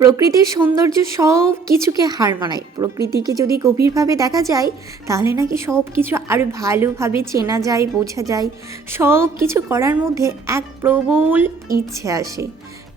প্রকৃতির সৌন্দর্য সব কিছুকে হার মানায়। প্রকৃতিকে যদি গভীরভাবে দেখা যায়, তাহলে নাকি সব কিছু আরও ভালোভাবে চেনা যায়, বোঝা যায়। সব কিছু করার মধ্যে এক প্রবল ইচ্ছে আসে।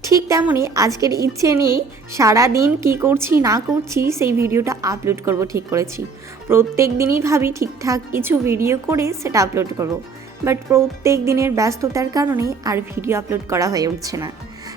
ঠিক তেমনই আজকের ইচ্ছে নিয়েই সারাদিন কী করছি, না করছি, সেই ভিডিওটা আপলোড করব ঠিক করেছি। প্রত্যেক দিনই ভাবি ঠিকঠাক কিছু ভিডিও করে সেটা আপলোড করব। বাট প্রত্যেক দিনের ব্যস্ততার কারণে আর ভিডিও আপলোড করা হয়ে উঠছে না।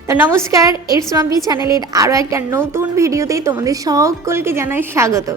তো নমস্কার ইটস মাম্পি চ্যানেলের আরও একটা নতুন ভিডিওতেই তোমাদের সকলকে জানাই স্বাগত।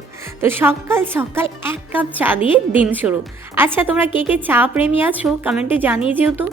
তো সকাল সকাল এক কাপ চা দিয়ে দিন শুরু। আচ্ছা তোমরা কে কে চা প্রেমী আছো কমেন্টে জানিয়ে যেও তো।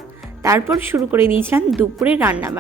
তারপর শুরু করে দিয়েছিলাম দুপুরে রান্না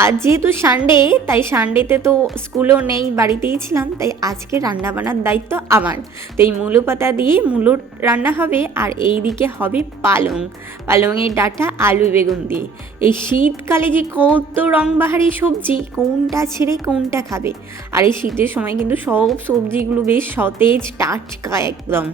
আজ যেহেতু সানডে তাই সানডেতে তো স্কুলও নেই, বাড়িতেই ছিলাম, তাই আজকে রান্না বান্নার দায়িত্ব আমার। তো এই মূলো পাতা দিয়ে মূলোর রান্না হবে, আর এই দিকে হবে পালং। পালংয়ের ডাটা আলু বেগুন দিয়ে। এই শীতকালে যে কত রংবাহারি সবজি, কোনটা ছেড়ে কোনটা খাবে? আর এই শীতের সময় কিন্তু সব সবজিগুলো বেশ সতেজ, টাটকা একদম।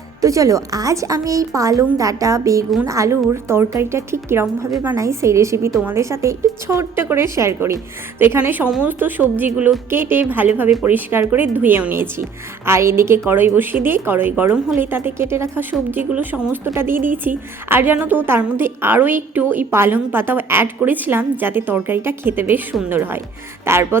তো চলো, আজ আমি এই পালং, ডাটা, বেগুন, আলুর তরকারিটা ঠিক কীরমভাবে বানাই সেই রেসিপি তোমাদের সাথে একটু ছোট্ট করে শেয়ার করি। তো এখানে সমস্ত সবজিগুলো কেটে ভালোভাবে পরিষ্কার করে ধুয়েও নিয়েছি। আর এদিকে কড়াই বসিয়ে দিয়ে, কড়াই গরম হলে তাতে কেটে রাখা সবজিগুলো সমস্তটা দিয়ে দিয়েছি। আর জানো তো, তার মধ্যে আরও একটু এই পালং পাতাও অ্যাড করেছিলাম যাতে তরকারিটা খেতে বেশ সুন্দর হয়। তারপর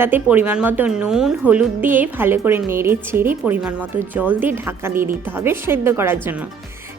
তাতে পরিমাণ মতো নুন, হলুদ দিয়ে ভালো করে নেড়ে ছেড়ে পরিমাণ মতো জল দিয়ে ঢাকা দিয়ে দিতে হবে সেদ্ধ করার জন্য।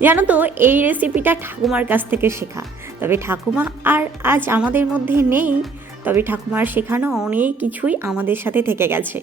জানো তো, এই রেসিপিটা ঠাকুমার কাছ থেকে শেখা। তবে ঠাকুমা আর আজ আমাদের মধ্যে নেই। তবে ঠাকুমার শেখানো অনেক কিছুই আমাদের সাথে থেকে গেছে।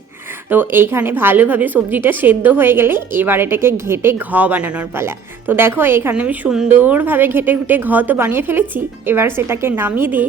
তো এইখানে ভালোভাবে সবজিটা সেদ্ধ হয়ে গেলে এবার এটাকে ঘেটে ঘ বানানোর পালা। তো দেখো এখানে আমি সুন্দরভাবে ঘেটে ঘুটে ঘ তো বানিয়ে ফেলেছি। এবার সেটাকে নামিয়ে দিয়ে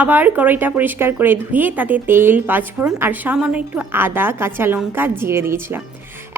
আবার কড়াইটা পরিষ্কার করে ধুয়ে তাতে তেল, পাঁচফোড়ন আর সামান্য একটু আদা, কাঁচা লঙ্কা জিরে দিয়েছিলাম।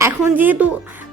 এখন যেহেতু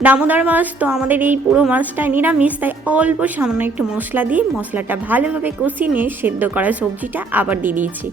দামোদর মাছ তো আমাদের এই পুরো মাছটা নিরামিষ, তাই অল্প সামান্য একটু মশলা দিয়ে মশলাটা ভালোভাবে কষিয়ে নিয়ে সেদ্ধ করা সবজিটা আবার দিয়ে দিয়েছি।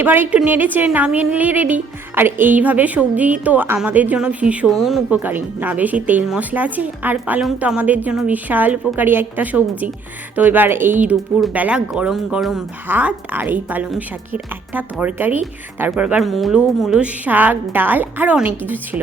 এবার একটু নেড়ে চেড়ে নামিয়ে নিলেই রেডি আর এইভাবে সবজি তো আমাদের জন্য ভীষণ উপকারী। না বেশি তেল মশলা আছে, আর পালং তো আমাদের জন্য বিশাল উপকারী একটা সবজি। তো এবার এই দুপুরবেলা গরম গরম ভাত আর এই পালং শাকের একটা তরকারি, তারপর আবার মূলো মূলো শাক, ডাল আর অনেক কিছু ছিল।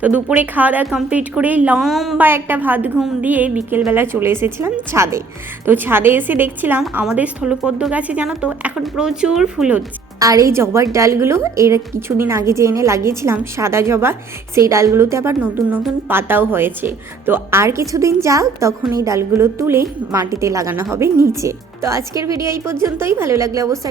তো দুপুরে খাওয়া দাওয়া কমপ্লিট করে লম্বা একটা ভাত ঘুম দিয়ে বিকেলবেলা চলে এসেছিলাম ছাদে। তো ছাদে এসে দেখছিলাম আমাদের স্থলপদ্ম গাছে জানো তো এখন প্রচুর ফুল হচ্ছে। আর এই জবার ডালগুলো এর কিছুদিন আগে যে এনে লাগিয়েছিলাম সাদা জবা, সেই ডালগুলোতে আবার নতুন নতুন পাতাও হয়েছে। তো আর কিছুদিন যাও তখন এই ডালগুলো তুলে মাটিতে লাগানো হবে নিচে। তো আজকের ভিডিও এই পর্যন্তই। ভালো লাগলে অবশ্যই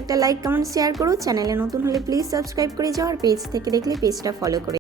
একটা লাইক কমেন্ট শেয়ার করো। চ্যানেলে নতুন হলে প্লিজ সাবস্ক্রাইব করে যাও আর পেজ থেকে দেখলে পেজটা ফলো করে